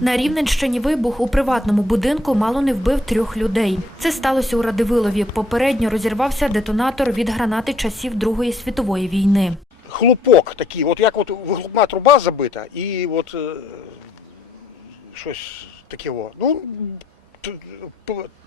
На Рівненщині вибух у приватному будинку мало не вбив трьох людей. Це сталося у Радивилові. Попередньо розірвався детонатор від гранати часів Другої світової війни. хлопок такий, от як от вихлопна труба забита, і от е, щось таке. Ну,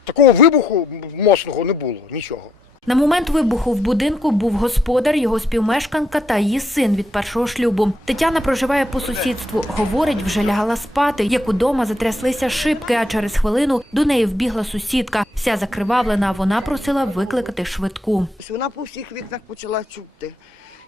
такого вибуху моцного не було, нічого. На момент вибуху в будинку був господар, його співмешканка та її син від першого шлюбу. Тетяна проживає по сусідству. Говорить, вже лягала спати, як удома затряслися шибки, а через хвилину до неї вбігла сусідка. Вся закривавлена, вона просила викликати швидку. Вона по всіх вікнах почала чути.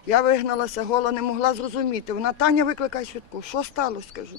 Я вигналася, гола не могла зрозуміти. Вона Таня, викликай швидку. Що сталося? кажу.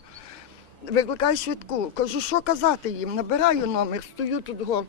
Викликай швидку. Кажу, що казати їм? Набираю номер, стою тут гол.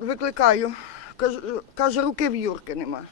Викликаю. Каже, руки в Юрки нема.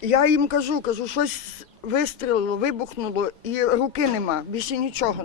Я їм кажу, кажу, щось вистрілило, вибухнуло і руки нема, більше нічого.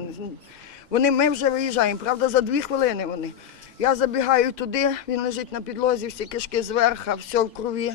Вони, ми вже виїжджаємо, правда, за дві хвилини вони. Я забігаю туди, він лежить на підлозі, всі кишки зверху, все в крові.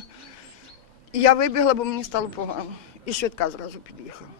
І я вибігла, бо мені стало погано. І швидка зразу під'їхала.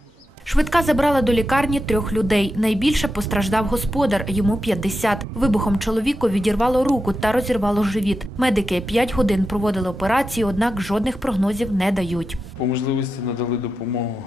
Швидка забрала до лікарні трьох людей. Найбільше постраждав господар, йому 50. Вибухом чоловіку відірвало руку та розірвало живіт. Медики 5 годин проводили операцію, однак жодних прогнозів не дають. По можливості надали допомогу,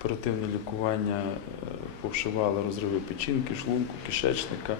оперативне лікування, е, повшивали розриви печінки, шлунку, кишечника.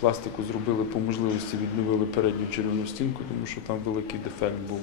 Пластику зробили по можливості, відновили передню черевну стінку, тому що там великий дефект був.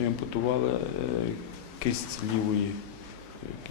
І ампутували е, кисть лівої,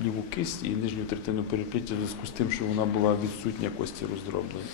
ліву кисть і нижню третину перепліття в зв'язку з тим, що вона була відсутня кості роздроблені.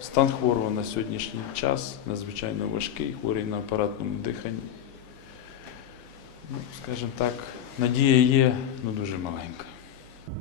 Стан хворого на сьогоднішній час надзвичайно важкий, хворий на апаратному диханні. Ну, скажімо так, надія є, але дуже маленька.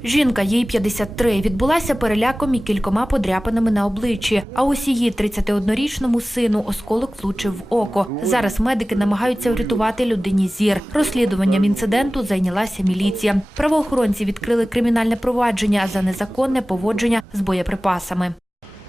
Жінка, їй 53, відбулася переляком і кількома подряпинами на обличчі. А ось її 31-річному сину осколок влучив в око. Зараз медики намагаються врятувати людині зір. Розслідуванням інциденту зайнялася міліція. Правоохоронці відкрили кримінальне провадження за незаконне поводження з боєприпасами.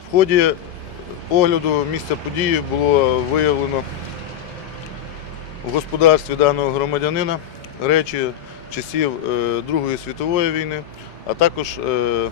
В ході огляду місця події було виявлено в господарстві даного громадянина речі часів е, Другої світової війни, а також е,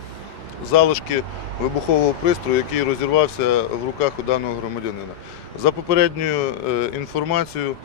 залишки вибухового пристрою, який розірвався в руках у даного громадянина. За попередньою е, інформацією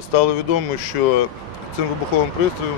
стало відомо, що цим вибуховим пристроєм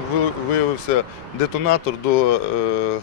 виявився детонатор до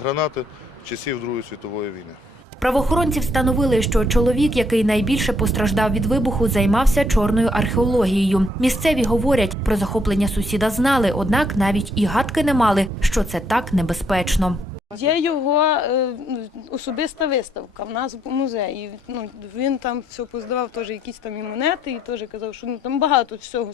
гранати часів Другої світової війни. Правоохоронці встановили, що чоловік, який найбільше постраждав від вибуху, займався чорною археологією. Місцеві говорять, про захоплення сусіда знали, однак навіть і гадки не мали, що це так небезпечно. Є його е, ну, особиста виставка в нас в музеї. Ну, він там все поздавав теж якісь там і монети, і теж казав, що ну, там багато всього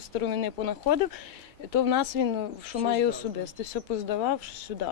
старовини понаходив. І то в нас він що має особисте, все поздавав сюди.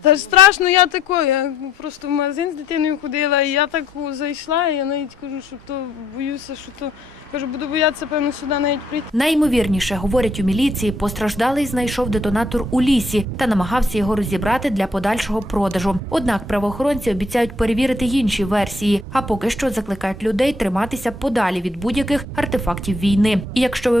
Та ж страшно, я тако, я просто в магазин з дитиною ходила, і я так зайшла, і я навіть кажу, що то боюся, що то кажу, буду боятися, певно, сюди навіть прийти. Найімовірніше, говорять у міліції, постраждалий знайшов детонатор у лісі та намагався його розібрати для подальшого продажу. Однак правоохоронці обіцяють перевірити інші версії, а поки що закликають людей триматися подалі від будь-яких артефактів війни. І якщо ви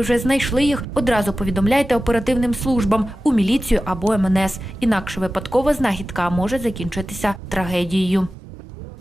вже знайшли їх, одразу повідомляйте оперативним службам у міліцію або МНС. Інакше випадкова знахідка може закінчитися трагедією.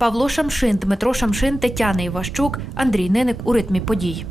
Павло Шамшин, Дмитро Шамшин, Тетяна Іващук, Андрій Ниник у ритмі подій.